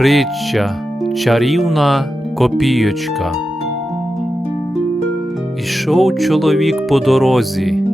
Притча чарівна копійочка. Ішов чоловік по дорозі,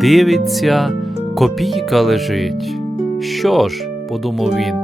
дивиться, копійка лежить. Що ж, подумав він,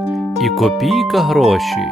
і копійка гроші.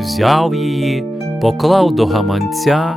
Взяв її, поклав до гаманця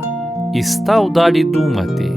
і став далі думати.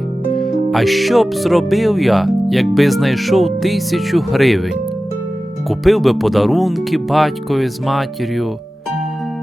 А що б зробив я, якби знайшов тисячу гривень? Купив би подарунки батькові з матір'ю.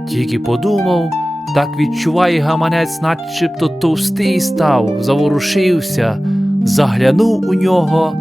Тільки подумав, так відчуває гаманець, начебто товстий став, заворушився, заглянув у нього,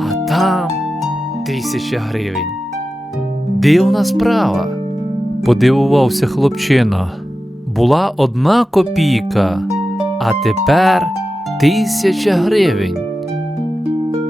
а там тисяча гривень. Дивна справа, подивувався хлопчина. Була одна копійка, а тепер тисяча гривень.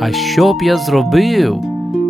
А що б я зробив,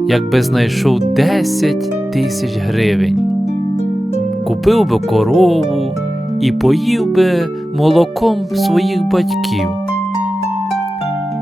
якби знайшов 10 тисяч гривень? Купив би корову і поїв би молоком своїх батьків.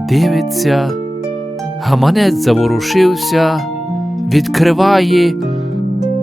Дивиться, гаманець заворушився, відкриває,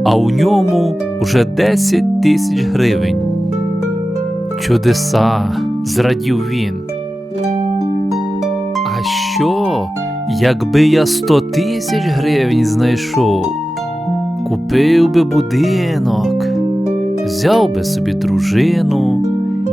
а у ньому уже 10 тисяч гривень. Чудеса, зрадів він. А що, якби я 100 тисяч гривень знайшов? Купив би будинок, взяв би собі дружину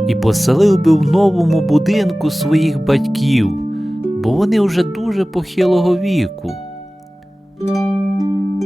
і поселив би в новому будинку своїх батьків, бо вони вже дуже похилого віку.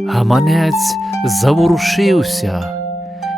Гаманець заворушився.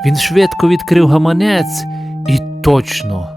Він швидко відкрив гаманець і точно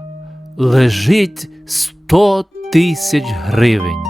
лежить сто тисяч гривень.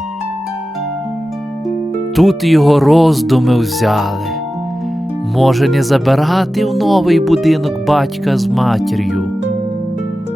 Тут його роздуми взяли. Може не забирати в новий будинок батька з матір'ю.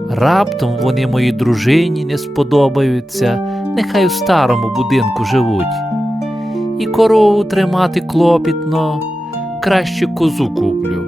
Раптом вони моїй дружині не сподобаються, нехай в старому будинку живуть. І корову тримати клопітно, краще козу куплю.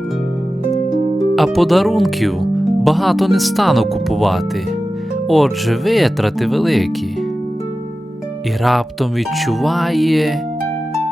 А подарунків багато не стану купувати, отже, витрати великі. І раптом відчуває,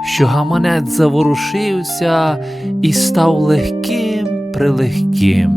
що гаманець заворушився і став легким прилегким.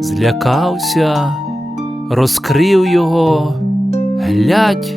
Злякався, розкрив його, глядь,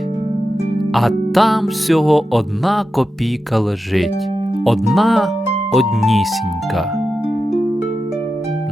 а там всього одна копійка лежить, одна однісінька.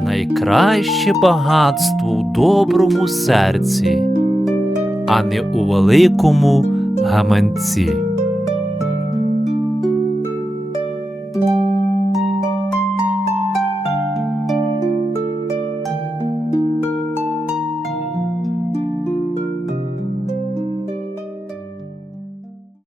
Найкраще багатство у доброму серці, а не у великому гаманці.